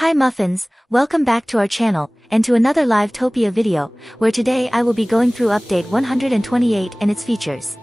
Hi Muffins, welcome back to our channel, and to another Livetopia video, where today I will be going through update 128 and its features.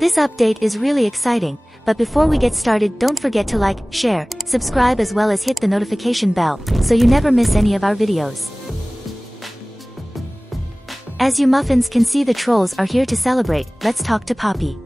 This update is really exciting, but before we get started don't forget to like, share, subscribe as well as hit the notification bell, so you never miss any of our videos. As you Muffins can see the trolls are here to celebrate, let's talk to Poppy.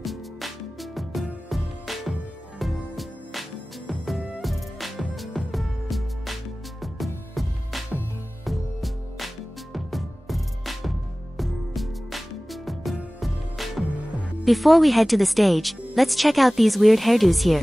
Before we head to the stage, let's check out these weird hairdos here.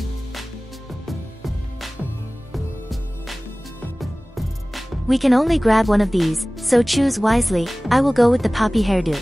We can only grab one of these, so choose wisely, I will go with the poppy hairdo.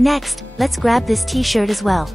Next, let's grab this t-shirt as well.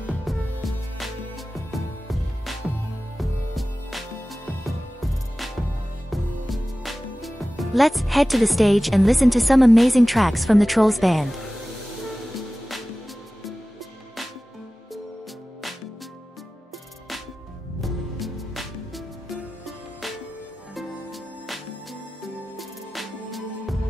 Let's head to the stage and listen to some amazing tracks from the Trolls band.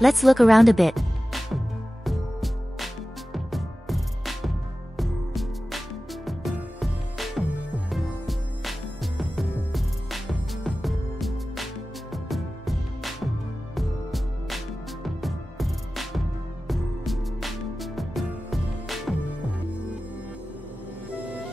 Let's look around a bit.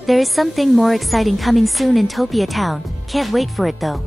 There is something more exciting coming soon in Topia Town, can't wait for it though.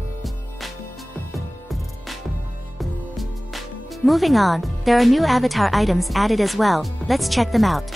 Moving on, there are new avatar items added as well, let's check them out.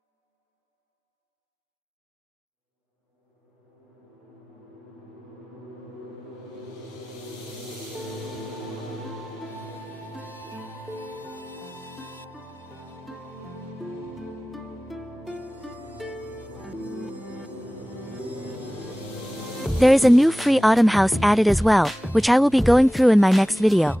There is a new free autumn house added as well, which I will be going through in my next video.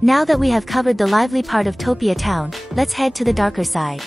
Now that we have covered the lively part of Topia Town, let's head to the darker side.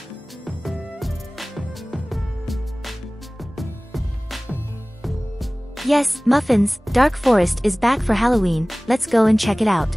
Yes, Muffins, Dark Forest is back for Halloween, let's go and check it out.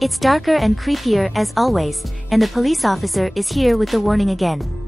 It's darker and creepier as always, and the police officer is here with the warning again.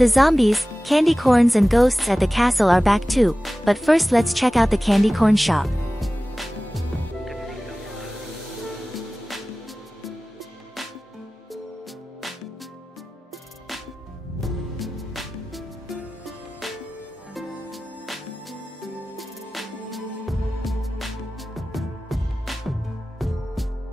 The zombies, candy corns and ghosts at the castle are back too, but first let's check out the candy corn shop.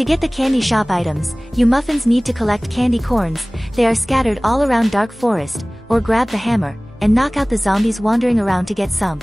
To get the candy shop items, you muffins need to collect candy corns, they are scattered all around Dark Forest, or grab the hammer, and knock out the zombies wandering around to get some.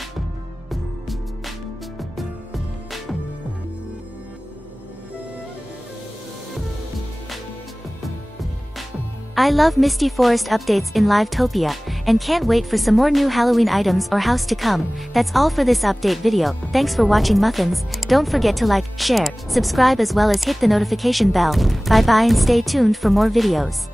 I love Misty Forest updates in Livetopia, and can't wait for some more new Halloween items or house to come. That's all for this update video, thanks for watching Muffins, don't forget to like, share, subscribe as well as hit the notification bell. Bye bye and stay tuned for more videos.